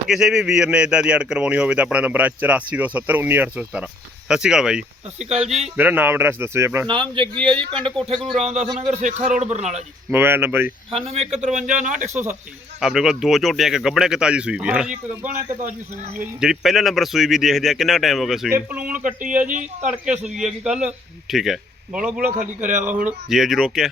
ਸੋ ਕਿਸੇ ਵੀ ਵੀਰ ਨੇ ਇਦਾਂ ਦੀ ਐਡ ਕਰਵਾਉਣੀ ਹੋਵੇ ਤਾਂ ਆਪਣਾ ਨੰਬਰ ਹੈ 8427191817 ਸਤਿ ਸ਼੍ਰੀ ਅਕਾਲ ਬਾਈ। ਜੀ ਸਤਿ ਸ਼੍ਰੀ ਅਕਾਲ ਜੀ। ਮੇਰਾ ਨਾਮ ਐਡਰੈਸ ਦੱਸੋ ਜੀ ਆਪਣਾ। ਨਾਮ ਜੱਗੀ ਹੈ ਜੀ ਪਿੰਡ Kothe Guru Ramdas Nagar Sekha road Barnala ji. Mobile number ਜੀ। 9815598107 ਆਪਣੇ ਕੋਲ ਦੋ ਝੋਟੀਆਂ ਇੱਕ ਗੱਬਣੇ ਇੱਕ ਤਾਜੀ ਸੂਈ ਵੀ ਹੈ ਹਾਂ ਜੀ ਇੱਕ ਗੱਬਣ ਇੱਕ ਤਾਜੀ ਸੂਈ ਵੀ ਹੈ ਜੀ। ਜਿਹੜੀ ਪਹਿਲਾ ਨੰਬਰ ਸੂਈ ਵੀ ਦੇਖਦੇ ਆ ਕਿੰਨਾ ਟਾਈਮ ਹੋ ਗਿਆ ਸੂਈ ਤੇ ਨੂੰ? ਪਲੂਣ ਕੱਟੀ ਹੈ ਜੀ ਤੜਕੇ ਸੂਈ ਹੈ ਕਿ ਕੱਲ ਠੀਕ ਹੈ। ਬੋਲਾ ਬੁਲਾ ਖਾਲੀ ਕਰਿਆ ਵਾ ਹੁਣ। ਜੀ ਅੱਜ ਰੋਕਿਆ?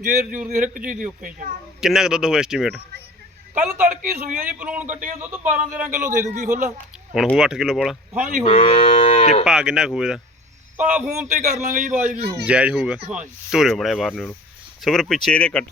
ਜੇਰ ਜੂਰ ਦੀ ਹਰ ਇੱਕ ਚੀਜ਼ ਦੀ ਓਕੇ ਜੀ। ਕਿੰਨਾ ਕੁ ਦੁੱਧ ਹੋਇਆ ਐਸਟੀਮੇਟ ਕੱਲ ਤੜਕੀ ਸੂਈ ਹੈ ਜੀ ਪਲੂਣ ਕੱਟੀ ਹੈ ਦੁੱਧ 12 13 ਕਿਲੋ ਦੇ ਦੂਗੀ ਖੁੱਲਾ ਹੁਣ ਹੋਊ 8 ਕਿਲੋ ਬੋਲਾ। ਹਾਂ ਜੀ ਹੋ ਗਿਆ ਤੇ ਭਾ ਕਿੰਨਾ ਹੋਊ ਇਹਦਾ? ਆ ਫੋਨ ਤੇ ਕਰ ਲਾਂਗੇ ਜੀ ਬਾਜ ਵੀ ਹੋ ਜਾਇਜ਼ ਹੋਊਗਾ। ਹਾਂ ਜੀ ਧੋਰਿਓ ਮੜਿਆ ਬਾਹਰ ਨੂੰ ਉਹਨੂੰ ਸੋ ਵੀਰੋ ਪਿੱਛੇ ਇਹਦੇ ਕੱਟ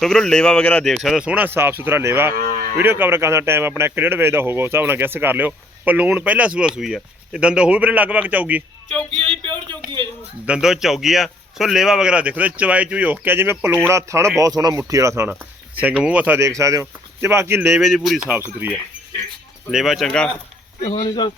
ਸੋ ਵੀਰੋ ਲੇਵਾ ਵਗੈਰਾ ਦੇਖ ਸਕਦੇ ਸੋਹਣਾ ਸਾਫ਼ ਸੁਥਰਾ ਲੇਵਾ। ਵੀਡੀਓ ਕਵਰ ਕਰਨ ਦਾ ਟਾਈਮ ਆਪਣਾ 1 ਡੇਢ ਵਜੇ ਦਾ ਹੋਊਗਾ ਉਸ ਹਿਸਾਬ ਨਾਲ ਗੈਸ ਕਰ ਲਿਓ। ਪਲੂਣ ਪਹਿਲਾ ਸੂਆ ਸੂਈ ਆ। ਤੇ ਦੰਦੋ ਹੋਈ ਵੀਰੇ ਲਗਭਗ ਚੌਗੀ? ਚੌਕੀ ਹੈ ਜੀ ਪਿਓਰ ਚੌਕੀ ਹੈ ਜੀ। ਦੰਦੋ ਚੌਗੀ ਆ। ਸੋ ਲੇਵਾ ਵਗੈਰਾ ਦੇਖੋ ਤੇ ਚਵਾਈ ਚੂਈ ਹੋ ਕੇ ਜਿਵੇਂ ਪਲੂਣਾ ਥਣ ਬਹੁਤ ਸੋਹਣਾ ਮੁੱਠੀ ਵਾਲਾ ਥਣ ਆ। ਸਿੰਘ ਮੂੰਹ ਮੱਥਾ ਦੇਖ ਸਕਦੇ ਹੋ। ਤੇ ਬਾਕੀ ਲੇਵੇ ਦੀ ਪੂਰੀ ਸਾਫ਼ ਸੁਥਰੀ ਆ। ਲੇਵਾ ਚੰਗਾ।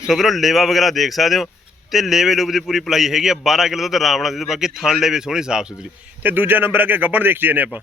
ਸੋ ਵੀਰੋ ਲੇਵਾ ਵਗੈਰਾ ਦੇਖ ਸਕਦੇ ਹੋ। ਤੇ ਲੇਵੇ ਲੂਬ ਦੀ ਪੂਰੀ ਪਲਾਈ ਹੈਗੀ ਆ। 12 ਕਿਲੋ ਤੋਂ ਆਰਾਮ ਨਾਲ ਦੇ ਬਾਕੀ ਥਣ ਲੇਵੇ ਸੋਹਣੀ ਸਾਫ਼ ਸੁਥਰੀ। ਤੇ ਦੂਜਾ ਨੰਬਰ ਅੱਗੇ ਗੱਬਣ ਦੇਖੀਏ ਨੇ ਆਪਾਂ।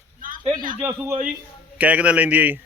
ਇਹ ਦੂਜਾ ਸੂਆ ਜੀ। ਕੈ ਕੁ ਦਿਨ ਲੈਂਦੀ ਹੈ ਜੀ।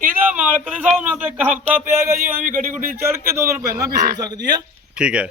ਇਹਦਾ ਮਾਲਕ ਦੇ ਹਿਸਾਬ ਨਾਲ ਤਾਂ ਇੱਕ ਹਫਤਾ ਪਿਆਗਾ ਜੀ ਐਵੇਂ ਗੱਡੀ ਗੁੱਡੀ ਚੜ ਕੇ ਦੋ ਦਿਨ ਪਹਿਲਾਂ ਵੀ ਸੋ ਸਕਦੀ ਆ। ਠੀਕ ਹੈ।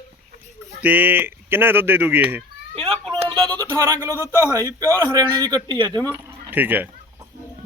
ਤੇ ਕਿੰਨਾ ਦੁੱਧ ਦੇ ਦੂਗੀ ਇਹ? ਇਹਦਾ ਪਲੂਣ ਦਾ ਦੁੱਧ 18 ਕਿਲੋ ਦਿੱਤਾ ਹੋਇਆ ਜੀ ਪਿਓਰ ਹਰਿਆਣੇ ਦੀ ਕੱਟੀ ਆ ਜਮਾ। ਠੀਕ ਹੈ।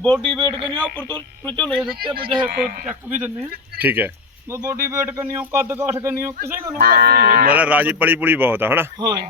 ਬੋਡੀ weight ਕਰਨੀ ਆ? ਉੱਪਰ ਤੋਂ ਝੋਲੇ ਦਿੱਤੇ ਚਾਹੇ ਕੋਈ ਚੱਕ ਵੀ ਦਿੰਨੇ ਆ। ਠੀਕ ਹੈ। ਮੈਂ ਬੋਡੀ weight ਕਰਨੀ ਆ ਕੱਦ ਕਾਠ ਕਰਨੀ ਆ ਕਿਸੇ ਗੱਲੋਂ ਘੱਟ ਨਹੀਂ ਹੈਗੀ। ਮਤਲਬ ਰਾਜੀ ਪਲੀ ਪੁਲੀ ਬਹੁਤ ਆ ਹਨਾ? ਹਾਂ ਜੀ।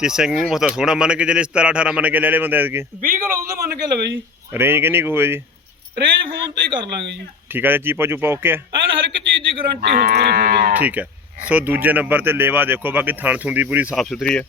ਤੇ ਸਿੰਘ ਮੱਥਾ ਸੋਹਣਾ ਮੰਨ ਕੇ ਜਿਹੜੇ 17 18 ਮੰਨ ਕੇ ਲੈ ਲੈ ਬੰਦੇ ਐਤਕੀ। 20 ਕਿਲੋ ਦੁੱਧ ਮੰਨ ਕੇ ਲਵੇ ਜੀ। ਰੇਂਜ ਕਿੰਨੀ ਕੁ ਹੋਏ ਜੀ? ਰੇਂਜ ਫੋਨ ਤੇ ਹੀ ਕਰ ਲਾਂਗੇ ਜੀ। ਠੀਕ ਹੈ ਜੀ ਚੀਪਾ ਚੂਪਾ ਓਕੇ ਹੈ ਐਨ ਹਰ ਇੱਕ ਚੀਜ਼ ਦੀ ਗਾਰੰਟੀ ਹੁੰਦੀ ਹੈ ਠੀਕ ਹੈ ਸੋ ਦੂਜੇ ਨੰਬਰ ਤੇ ਲੇਵਾ ਦੇਖੋ ਬਾਕੀ ਥਣ ਥੁੰਦੀ ਪੂਰੀ ਸਾਫ਼ ਸੁਥਰੀ ਹੈ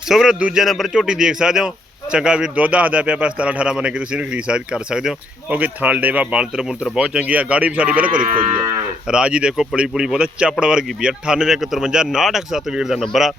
ਸੋ ਵੀਰੋ ਦੂਜੇ ਨੰਬਰ ਝੋਟੀ ਦੇਖ ਸਕਦੇ ਹੋ। ਚੰਗਾ ਵੀਰ ਦੁੱਧ ਆਦਾ ਪਿਆ, ਬਸ 17 18 ਮੰਨ ਕੇ ਤੁਸੀਂ ਇਹਨੂੰ ਖਰੀਦ ਸਕਦੇ ਕਰ ਸਕਦੇ ਹੋ। ਕਿਉਂਕਿ ਥਣ ਲੇਵਾ ਬਣਤਰ ਬੁਣਤਰ ਬਹੁਤ ਚੰਗੀ ਆ, ਗਾੜੀ ਵਿਛਾੜੀ ਬਿਲਕੁਲ ਇੱਕੋ ਜੀ ਆ। ਰਾਜੀ ਦੇਖੋ ਪਲੀ ਪੁਲੀ ਬਹੁਤ ਚਾਪੜ ਵਰਗੀ ਵੀ ਆ 9853 987 ਵੀਰ ਦਾ ਨੰਬਰ ਆ।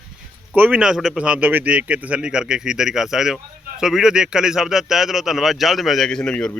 ਕੋਈ ਵੀ ਨਾ ਤੁਹਾਡੇ ਪਸੰਦ ਹੋਵੇ, ਦੇਖ ਕੇ ਤਸੱਲੀ ਕਰਕੇ ਖਰੀਦਦਾਰੀ ਕਰ ਸਕਦੇ ਹੋ। ਸੋ ਵੀਡੀਓ ਦੇਖਣ ਲਈ ਸਭ ਦਾ ਤਹਿ ਦਿਲੋਂ ਧੰਨਵਾਦ, ਜਲਦ ਮਿਲ ਜਾਏ ਕਿਸੇ ਨਵੀਂ ਹੋਰ ਵੀਡੀਓ